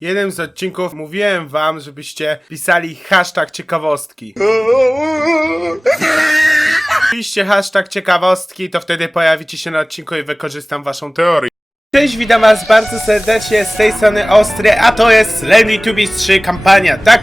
jednym z odcinków mówiłem wam, żebyście pisali hashtag ciekawostki. Piszcie hashtag ciekawostki, to wtedy pojawicie się na odcinku i wykorzystam waszą teorię. Cześć, witam was bardzo serdecznie z tej strony Ostry, a to jest Slendy Tubis 3 kampania, tak?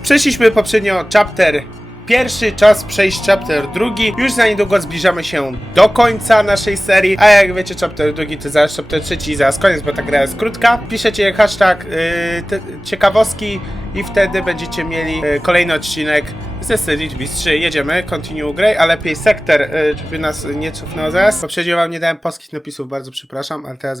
Przeszliśmy poprzednio chapter pierwszy, czas przejść chapter drugi. Już za niedługo zbliżamy się do końca naszej serii, a jak wiecie chapter drugi to zaraz chapter trzeci i zaraz koniec, bo ta gra jest krótka. Piszecie hashtag yy, ciekawostki i wtedy będziecie mieli yy, kolejny odcinek ze serii Tubis 3. Jedziemy, continue grę, a lepiej sektor, yy, żeby nas nie cofnęło zaraz. Poprzednio wam nie dałem polskich napisów, bardzo przepraszam, ale teraz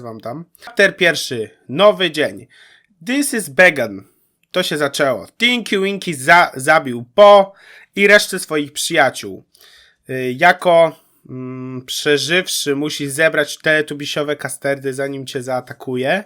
wam dam. Chapter pierwszy, nowy dzień. This is Began. To się zaczęło. Tinky Winky za, zabił Po i resztę swoich przyjaciół. Y, jako mm, przeżywszy musisz zebrać teletubisiowe kasterdy zanim cię zaatakuje.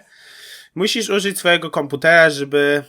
Musisz użyć swojego komputera, żeby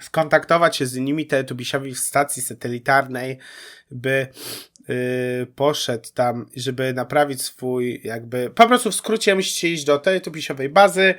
skontaktować się z innymi teletubisiowi w stacji satelitarnej, by y, poszedł tam, żeby naprawić swój jakby, po prostu w skrócie musicie iść do teletubisiowej bazy,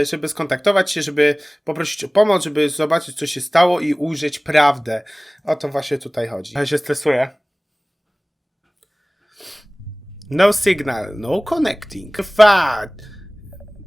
y, żeby skontaktować się, żeby poprosić o pomoc, żeby zobaczyć co się stało i ujrzeć prawdę. O to właśnie tutaj chodzi. Ja się stresuję. No signal, no connecting. Fakt.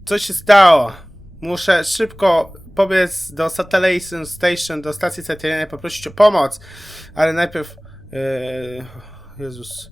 Co się stało? Muszę szybko pobiec do Satellite Station, do stacji satelitarnej, poprosić o pomoc, ale najpierw. Yy, Jezus.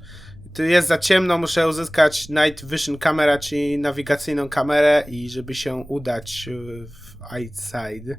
Tu jest za ciemno, muszę uzyskać Night Vision kamera, czyli nawigacyjną kamerę i żeby się udać w outside.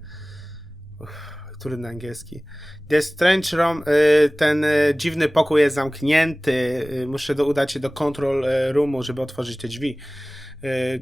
Uff, Trudny angielski. The Strange Room, y, ten y, dziwny pokój jest zamknięty. Muszę do, udać się do control roomu, żeby otworzyć te drzwi.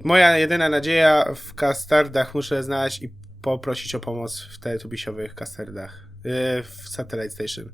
Moja jedyna nadzieja w kastardach muszę znaleźć i poprosić o pomoc w teletubisiowych kastardach. y, W Satellite Station.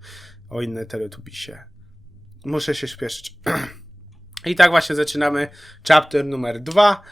O inne teletubisie. Muszę się śpieszyć. I tak właśnie zaczynamy chapter numer dwa.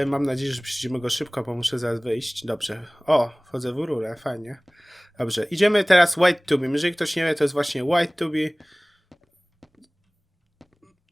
Yy, mam nadzieję, że przejdziemy go szybko, bo muszę zaraz wyjść. Dobrze. O, wchodzę w rurę, fajnie. Dobrze, idziemy teraz White Tubby. Jeżeli ktoś nie wie, to jest właśnie White Tubby.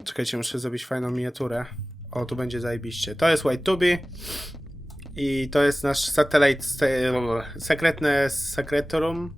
Czekajcie, muszę zrobić fajną miniaturę. O, tu będzie zajebiście. To jest White Tubby. I to jest nasz satellite, sekretne sekretorium.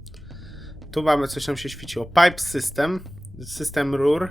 Tu mamy coś, tam się świeciło. Pipe System. System rur.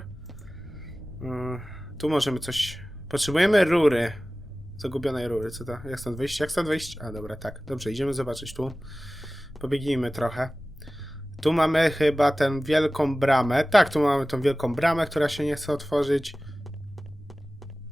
Mm, Tu możemy coś... Potrzebujemy rury. Zagubionej rury, co to? Jak stąd wyjść? Jak stąd wyjść? A, dobra, tak. Dobrze, idziemy zobaczyć tu. Pobiegnijmy trochę. Tu mamy chyba tę wielką bramę. Tak, tu mamy tą wielką bramę, która się nie chce otworzyć.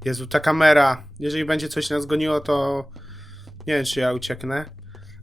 Jezu, ta kamera. Jeżeli będzie coś nas goniło, to... Nie wiem, czy ja ucieknę.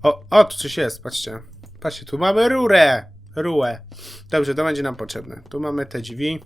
O, o, tu coś jest, patrzcie. Patrzcie, tu mamy rurę. Rułę. Dobrze, to będzie nam potrzebne. Tu mamy te drzwi.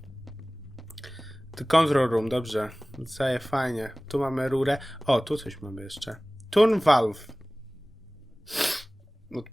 To control room, dobrze. Zaje fajnie. Tu mamy rurę. O, tu coś mamy jeszcze. Turn valve. No.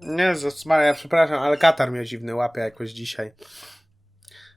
Nie, Maria, przepraszam, ale katar mnie dziwny łapie jakoś dzisiaj.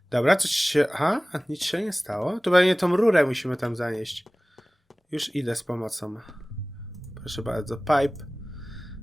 Dobra, coś się... Aha, nic się nie stało. To pewnie tą rurę musimy tam zanieść. Już idę z pomocą. Proszę bardzo, pipe.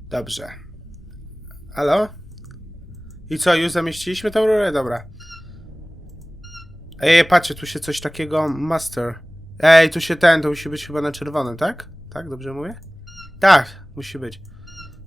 Dobrze. Halo? I co, już zamieściliśmy tą rurę? Dobra. Ej, patrzcie, tu się coś takiego... Master. Ej, tu się ten, to musi być chyba na czerwonym, tak? Tak, dobrze mówię? Tak, musi być.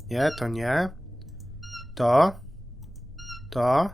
Nie, to nie. To. To.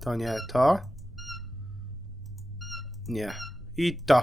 To nie, to. Nie. I to.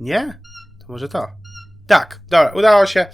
Nie? To może to. Tak, dobra, udało się.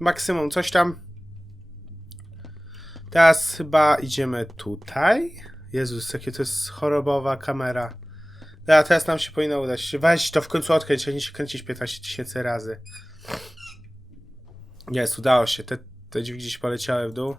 Maksimum coś tam. Teraz chyba idziemy tutaj. Jezus, jakie to jest chorobowa kamera. A teraz nam się powinno udać. Weź to w końcu odkręć, a nie się kręcić 15 tysięcy razy. Jest, udało się. Te, te drzwi gdzieś poleciały w dół.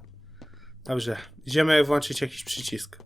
Dobrze, idziemy włączyć jakiś przycisk.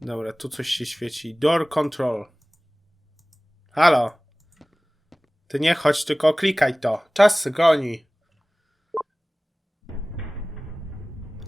Dobra, tu coś się świeci. Door control. Halo. Ty nie chodź, tylko klikaj to. Czas goni.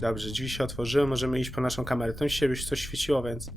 Dobrze, drzwi się otworzyły, możemy iść po naszą kamerę. Tam się już coś świeciło, więc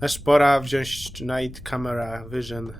nasz pora wziąć Night Camera Vision.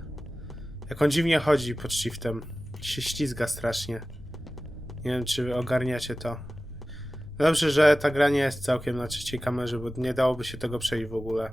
Jak on dziwnie chodzi pod shiftem. Się ślizga strasznie. Nie wiem, czy ogarniacie to. Dobrze, że ta gra nie jest całkiem na trzeciej kamerze, bo nie dałoby się tego przejść w ogóle.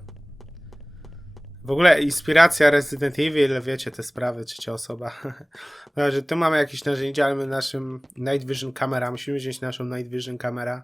W ogóle inspiracja Resident Evil, wiecie te sprawy, trzecia osoba. No, że tu mamy jakieś narzędzia, ale my naszym Night Vision kamera, musimy wziąć naszą Night Vision kamera.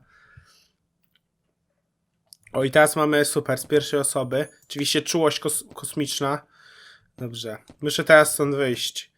O i teraz mamy super, z pierwszej osoby. Oczywiście czułość kos kosmiczna. Dobrze, muszę teraz stąd wyjść.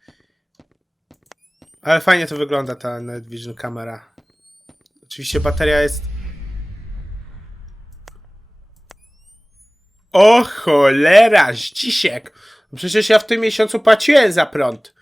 Ale fajnie to wygląda ta Night Vision kamera. Oczywiście bateria jest... O cholera, ścisiek! No Przecież ja w tym miesiącu płaciłem za prąd.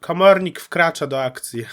Komornik wkracza do akcji.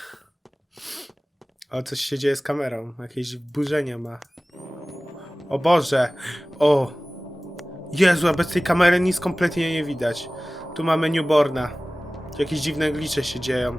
O, coś się dzieje z kamerą. Jakieś burzenie ma. O Boże! O! Jezu, a bez tej kamery nic kompletnie nie widać. Tu mamy newborna. Jakieś dziwne glicze się dzieją.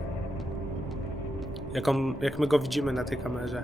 Jak, on, jak my go widzimy na tej kamerze.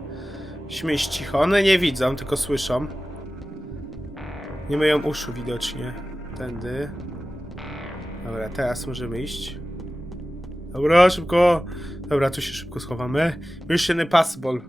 Śmieć cicho. One nie widzą, tylko słyszą. Nie myją uszu widocznie. Tędy. Dobra, teraz możemy iść. Dobra, szybko. Dobra, tu się szybko schowamy. Mission Impossible.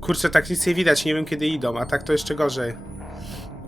Kurczę, tak nic nie widać, nie wiem kiedy idą, a tak to jeszcze gorzej.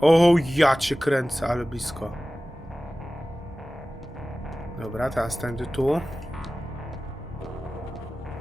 O, ja cię kręcę, ale blisko. Dobra, teraz tędy tu.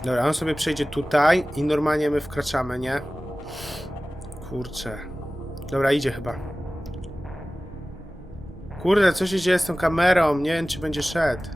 Dobra, on sobie przejdzie tutaj i normalnie my wkraczamy, nie? Kurczę. Dobra, idzie chyba. Kurde, co się dzieje z tą kamerą? Nie wiem, czy będzie szedł.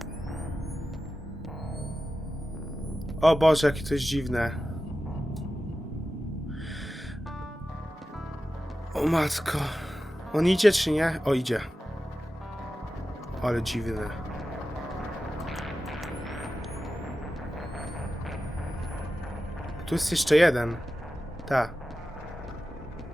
O Boże, jakie to jest dziwne. O matko. On idzie czy nie? O, idzie. Ale dziwne. Tu jest jeszcze jeden. Ta.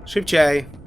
Szybciej.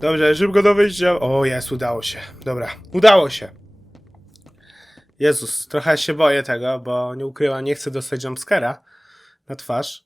Dobrze, szybko do wyjścia. O, jest, udało się. Dobra, udało się. Jezus, trochę się boję tego, bo nie ukryłam, nie chcę dostać jumpscare'a na twarz.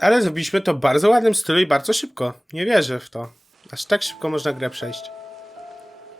Ale zrobiliśmy to w bardzo ładnym stylu i bardzo szybko. Nie wierzę w to. Aż tak szybko można grę przejść.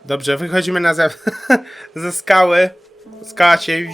Dobrze, wychodzimy na ze, ze skały. Skała się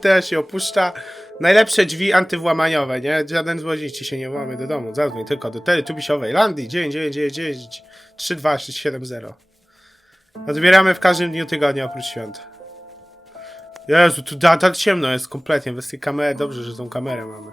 teraz się opuszcza. Najlepsze drzwi antywłamaniowe, nie? Żaden złodziej ci się nie włamie do domu. Zadzwoń tylko do teletubisiowej Landii 9999 32670. Odbieramy w każdym dniu tygodnia oprócz świąt. Jezu, tu da, tak ciemno jest kompletnie. Bez tej kamery, dobrze, że tą kamerę mamy.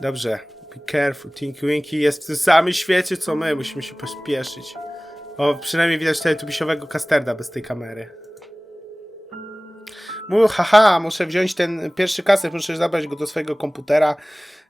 Dobrze. Be careful, Tinky Winky jest w tym samym świecie co my, musimy się pospieszyć. O, przynajmniej widać teletubisiowego kasterda bez tej kamery. Mu, haha, muszę wziąć ten pierwszy kaset, muszę zabrać go do swojego komputera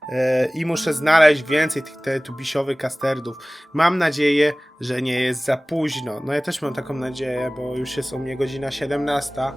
e, i muszę znaleźć więcej tych teletubisiowych kasterdów. Mam nadzieję, że nie jest za późno. No ja też mam taką nadzieję, bo już jest u mnie godzina 17.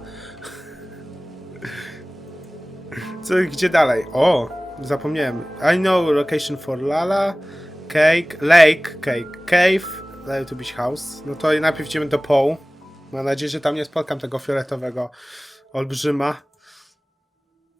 Co, gdzie dalej? O, zapomniałem. I know location for Lala, Cake, Lake, Cake, Cave, Teletubbies House. No to najpierw idziemy do Poł. Mam nadzieję, że tam nie spotkam tego fioletowego olbrzyma.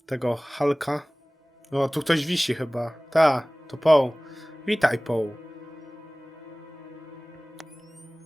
Tego Halka. O, tu ktoś wisi chyba. Ta, to Poł. Witaj, Poł.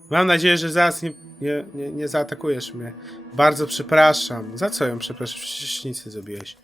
Mam nadzieję, że zaraz nie, nie, nie, nie zaatakujesz mnie. Bardzo przepraszam. Za co ją przepraszam? Przecież nic nie zrobiłeś.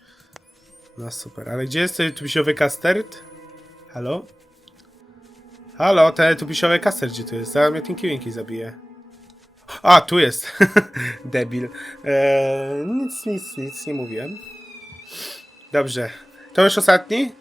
No super, ale gdzie jest ten tubisiowy kasterd? Halo? Halo, ten tubisiowy kasterd gdzie tu jest? Zaraz mnie Tinky Winky zabije. A, tu jest. Debil. Eee, nic, nic, nic nie mówiłem. Dobrze. To już ostatni?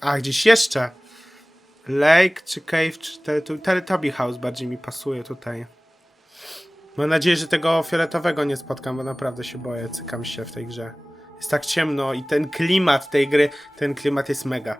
A, gdzieś jeszcze. Lake czy Cave, czy Teletubby House bardziej mi pasuje tutaj. Mam nadzieję, że tego fioletowego nie spotkam, bo naprawdę się boję, cykam się w tej grze. Jest tak ciemno i ten klimat tej gry, ten klimat jest mega.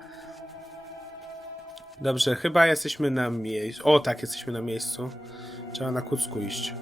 Dobrze, chyba jesteśmy na miejscu. O, tak, jesteśmy na miejscu. Trzeba na kucku iść.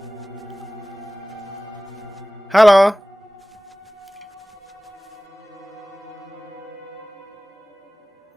Halo?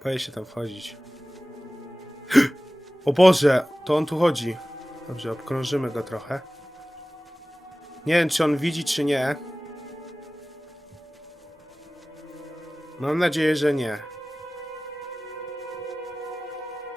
Boję się tam wchodzić. O Boże, to on tu chodzi. Dobrze, obkrążymy go trochę. Nie wiem, czy on widzi, czy nie. Mam nadzieję, że nie.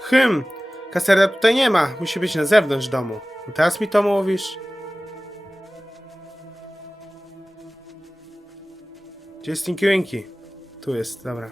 Hym! Kasterda tutaj nie ma. Musi być na zewnątrz domu. Teraz mi to mówisz? Gdzie jest Tinky? Tu jest, dobra.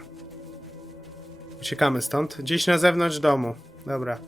Uciekamy stąd. Gdzieś na zewnątrz domu. Dobra.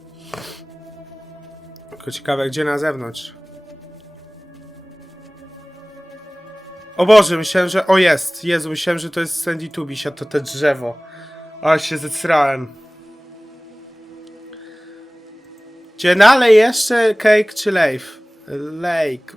Tylko ciekawe, gdzie na zewnątrz. O Boże, myślałem, że... O, jest! Jezu, myślałem, że to jest Sandy Tubis, a to te drzewo. O, się zesrałem. Gdzie dalej jeszcze Cake czy Leif? Lake.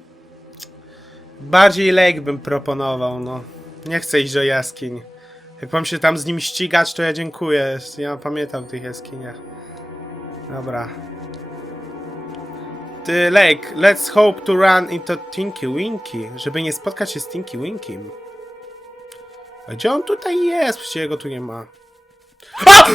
Bardziej Lake bym proponował, no. Nie chcę iść do jaskiń. Jak mam się tam z nim ścigać, to ja dziękuję. Ja pamiętam tych jaskiniach. Dobra. Ty, Lake, let's hope to run into Tinky Winky, żeby nie spotkać się z Tinky Winkim. A gdzie on tutaj jest? Przecież jego tu nie ma. A!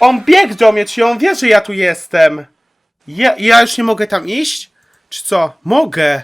On biegł do mnie, czy on wie, że ja tu jestem? Ja, ja już nie mogę tam iść? Czy co? Mogę.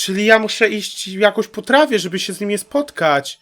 Czyli ja muszę iść jakoś po trawie, żeby się z nim nie spotkać.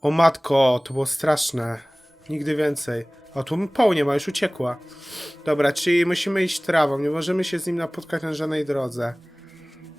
O matko, to było straszne. Nigdy więcej. O, tu Poł nie ma, już uciekła. Dobra, czyli musimy iść trawą. Nie możemy się z nim napotkać na żadnej drodze.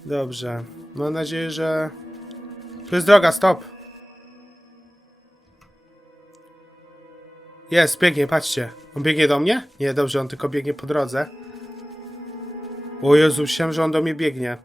Dobrze. Mam nadzieję, że... Tu jest droga, stop. Jest, biegnie, patrzcie. On biegnie do mnie? Nie, dobrze, on tylko biegnie po drodze. O Jezu, myślałem, że on do mnie biegnie.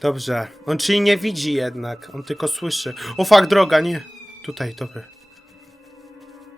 Dobrze. On czyli nie widzi jednak, on tylko słyszy. O fuck, droga, nie. Tutaj, dobry.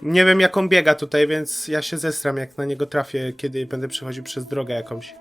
Nie wiem jak on biega tutaj, więc ja się zestram jak na niego trafię, kiedy będę przechodził przez drogę jakąś.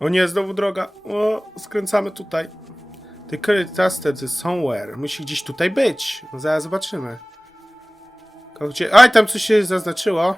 O nie, znowu droga. O, skręcamy tutaj. The current trusted is somewhere. Musi gdzieś tutaj być. No, zaraz zobaczymy. Gdzie... Aj, tam coś się zaznaczyło.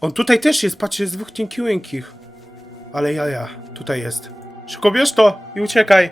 On tutaj też jest, patrzcie, jest dwóch Tinky Winkich. Ale jaja, tutaj jest. Szybko bierz to i uciekaj.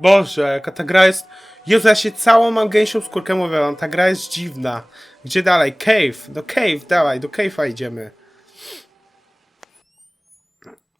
Boże, jaka ta gra jest... Jezu, ja się całą mam gęsią skórkę mówię, ta gra jest dziwna. Gdzie dalej? Cave. Do cave, dawaj, do cave'a idziemy.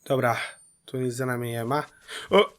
Dobra, tu nic za nami nie ma. O!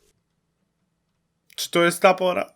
Czy to jest ta pora?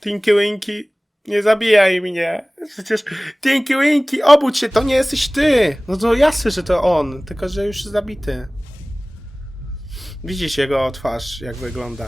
Tinky Winky, nie zabijaj mnie. Przecież Tinky Winky, obudź się, to nie jesteś ty. No to jasne, że to on, tylko że już zabity. Widzisz jego twarz, jak wygląda.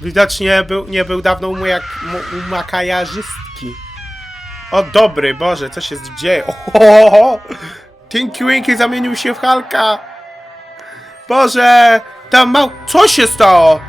Widocznie był, nie był dawno u, jak, mu- u makajarzystki. O dobry, Boże, co się dzieje? Ohohoho! Tinky Winky zamienił się w Halka! Boże! Tam mał... Co się stało?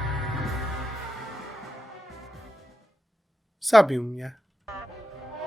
Zabił mnie.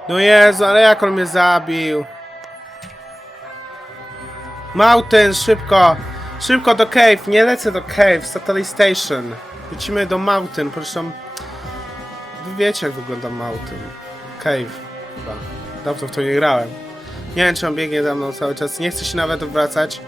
No Jezu, ale jak on mnie zabił? Mountain, szybko! Szybko do cave, nie lecę do cave, Satellite Station. Lecimy do Mountain, proszę. Wy wiecie jak wygląda Mountain. Cave, chyba. Dawno w to nie grałem. Nie wiem czy on biegnie za mną cały czas, nie chcę się nawet wracać,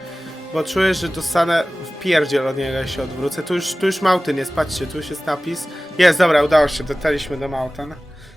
bo czuję, że dostanę w pierdziel od niego, jak się odwrócę. Tu już, tu już Mountain jest, patrzcie, tu już jest napis. Jest, dobra, udało się, dotarliśmy do Mountain.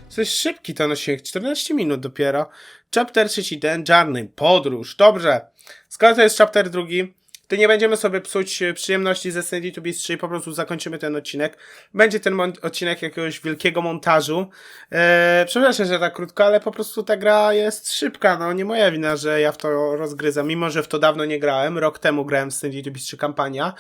Coś szybki ten odcinek, 14 minut dopiero. Chapter trzeci, ten Journey, podróż, dobrze. Skoro to jest chapter drugi, to nie będziemy sobie psuć e, przyjemności ze Sandy to Beast 3, po prostu zakończymy ten odcinek. Będzie ten odcinek jakiegoś wielkiego montażu. Eee, przepraszam, że tak krótko, ale po prostu ta gra jest szybka, no nie moja wina, że ja w to rozgryzam, mimo że w to dawno nie grałem. Rok temu grałem w Sandy to Beast 3 kampania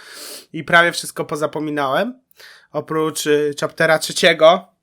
i prawie wszystko pozapominałem. Oprócz y, chaptera trzeciego,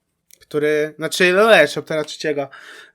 który, znaczy, no nie, chaptera trzeciego.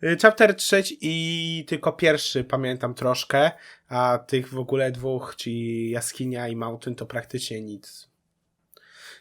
Y, Chapter trzeci i tylko pierwszy pamiętam troszkę, a tych w ogóle dwóch, czyli Jaskinia i Mountain, to praktycznie nic.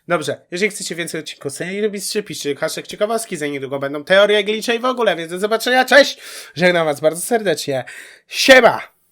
Dobrze, jeżeli chcecie więcej odcinków, nie lubić piszcie hashtag ciekawostki, za niedługo będą teorie glicze i w ogóle, więc do zobaczenia, cześć! Żegnam was bardzo serdecznie. Siema!